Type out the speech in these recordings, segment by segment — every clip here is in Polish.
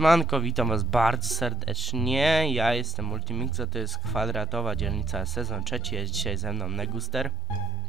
Siemanko, witam was bardzo serdecznie. Ja jestem Multimixa, to jest kwadratowa dzielnica, sezon trzeci. Jest dzisiaj ze mną Neguster.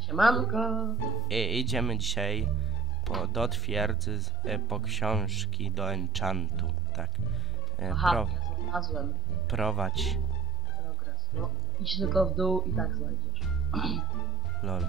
Siemanko. I idziemy dzisiaj po, do twierdzy z, e, po książki do enchantu. Tak. E, Aha, pro, ja znalazłem prowadź. progres. No, idź tylko w dół i tak znajdziesz. Lol.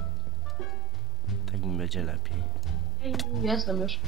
Tak mi będzie lepiej. Ej, jestem już.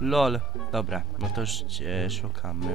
Lol. Dobra, no to już e, szukamy.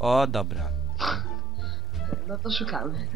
O, dobra. No to szukamy.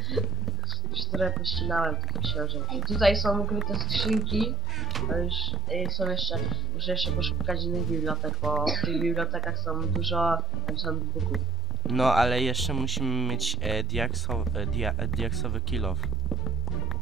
Już trochę pościnałem tylko książek. I tutaj są ukryte skrzynki. A już y, są jeszcze, muszę jeszcze poszukać innych bibliotek, bo w tych bibliotekach są dużo enchantbooków. No, ale jeszcze musimy mieć e, diakso, e, dia, e, diaksowy kill off.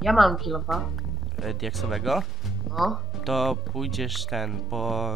Ja mam kilofa. E, diaksowego? No. to pójdziesz ten po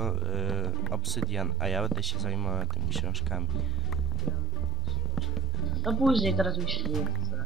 y, obsydian, a ja będę się zajmował tymi książkami. No później, teraz mi się nie chce.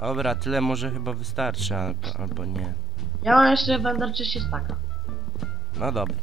Dobra, tyle może chyba wystarczy, albo, albo nie. Ja mam jeszcze Wender 30 staka. No dobra.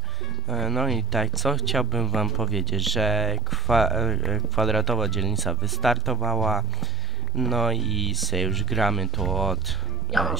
E, No i tak, co chciałbym wam powiedzieć, że kwa, e, kwadratowa dzielnica wystartowała. No i se już gramy tu od Ja mam.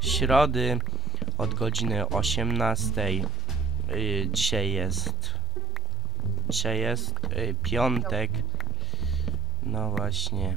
Środy od godziny 18. Y, Dzisiaj jest. Dzisiaj jest y, piątek. No właśnie.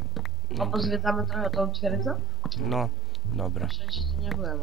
A pozwiedzamy trochę tą twierdzę? No, dobra. Szczęście nie byłem.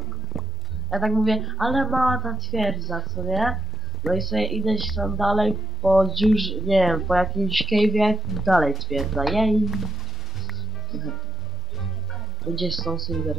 Ja tak mówię, ale mała ta twierdza, co nie? No i sobie idę gdzieś tam dalej po dziurz, nie wiem, po jakimś cave'ie dalej twierdza, jej. Gdzieś są Silver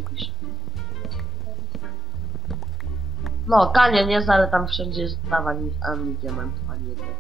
No, kanie nie jest, ale tam wszędzie jest dawa ani, diamentów, ani jednego.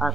A?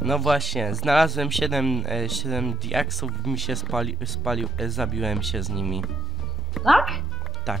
No właśnie, znalazłem 7, e, 7 diaksów, mi się spali, spalił, e, zabiłem się z nimi. Tak? Tak.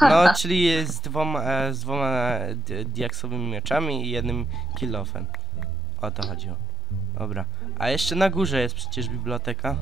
No, czyli z dwoma, e, z dwoma e, di- diaksowymi mieczami i jednym kilofem. O to chodziło. Dobra. A jeszcze na górze jest przecież biblioteka.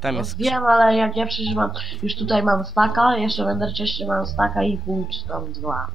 Tam No jest. wiem, ale jak ja przecież mam, już tutaj mam staka, jeszcze będę wcześniej mam staka i pół, czy tam dwa.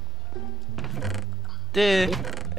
Ty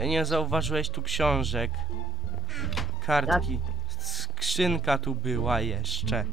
nie zauważyłeś tu książek. Kartki. Skrzynka tu była jeszcze.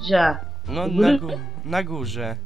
Gdzie? No na, gó- na górze.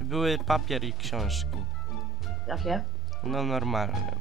Były papier i książki. Jakie? No normalnie.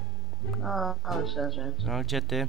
A, ale szczerze. No gdzie ty?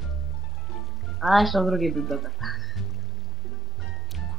A, jeszcze w drugiej bibliotece.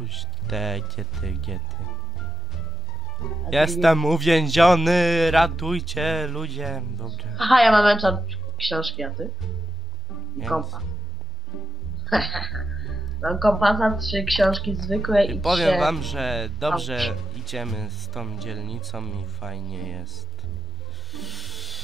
Kuźte, gdzie ty, gdzie ty? Jestem uwięziony, ratujcie ludzie. Dobra. Aha, ja mam enchant książki, a ty? I Więc- kompas. mam kompasa, trzy książki zwykłe i Powiem trzy... wam, że dobrze idziemy z tą dzielnicą i fajnie jest.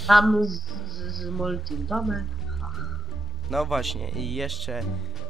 Mam z, z, z multim domek. No właśnie, i jeszcze e,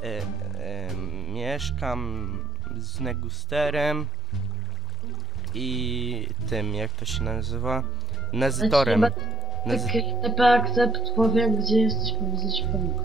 e, mieszkam z Negusterem i tym, jak to się nazywa? Nezytorem. Tak, Nezy TP akcept powiem, gdzie jesteś po wizycie komiku.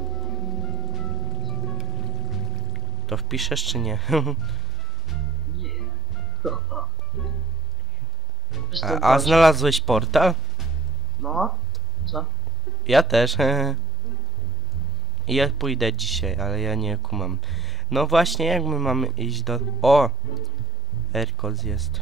to wpiszesz czy nie? Nie. A, a znalazłeś portal? No, co? Ja też. Ja pójdę dzisiaj, ale ja nie kumam. No właśnie, jak my mamy iść do... O! Erkos jest.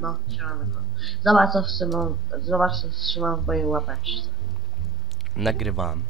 No, siadamy go. Zobacz co wstrzymam, zobacz co wstrzymam w mojej łapeczce. Nagrywamy.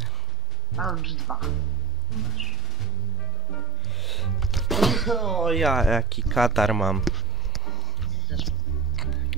Mam już dwa. O ja, jaki katar mam.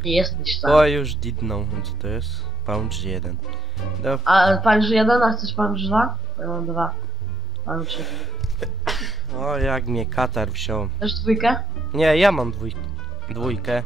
Nie jesteś sam. O, już didnął. Co to jest? Pound 1. Do... A pan już jeden, a chcesz pan już dwa? Ja mam dwa. Mam trzy. O, jak mnie katar wziął. Też dwójkę? Nie, ja mam dwój... dwójkę.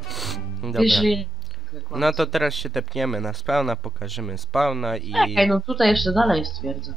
Dobra. No to teraz się tepniemy na spawna, pokażemy spawna i... Ej, no tutaj jeszcze dalej stwierdzę.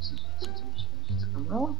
Co, co, co myślisz, co tam mało?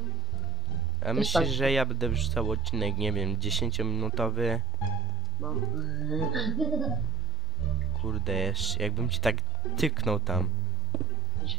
A myślisz, że ja będę wrzucał odcinek, nie wiem, 10-minutowy? No. Kurde, jeszcze, jakbym ci tak tyknął tam.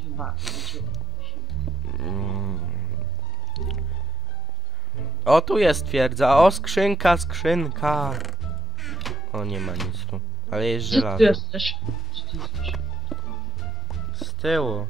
Chyba... Mm. O, tu jest twierdza. O, skrzynka, skrzynka. O, nie ma nic tu. Ale jest Gdzie ty żelazo. jesteś? Gdzie ty jesteś? Z tyłu.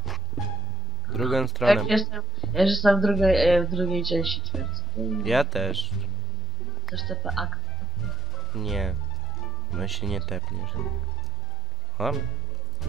Drugą stronę. Jak jestem, ja już jestem w drugiej, e, w drugiej części twierdzy. Ja też. Też TP akt. Nie. No się nie tepniesz. O,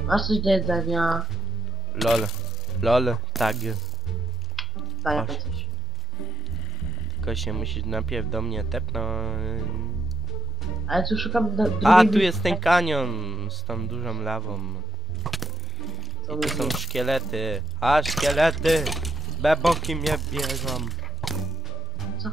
Masz coś do jedzenia? lol. Lol, tak. Daj Masz. coś. Tylko się musisz najpierw do mnie tepnąć. Ale tu szukam do, A, tu jest ten kanion z tą dużą lawą. I tu są szkielety. A, szkielety! Beboki mnie bierzą. Co?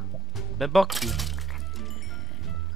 Beboki.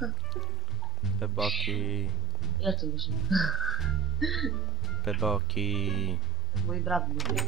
Beboki. Ile to myślę? Beboki. Mój brat mi wie.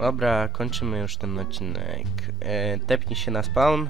Dobra, kończymy już ten odcinek. E, tepnij się na spawn.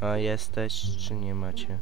A jesteś, czy nie macie?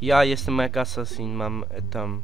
Ja jestem jak assassin, mam tam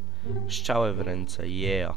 szczałę w ręce, yeah.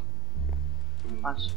Patrz.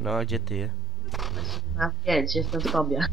No, gdzie ty? Na pięć, jestem w tobie.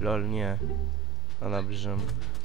Lol, nie. Dobrze.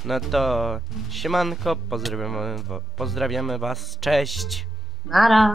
No to siemanko, pozdrawiamy, pozdrawiamy was, cześć! Nara!